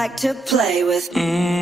like to play with. Mm,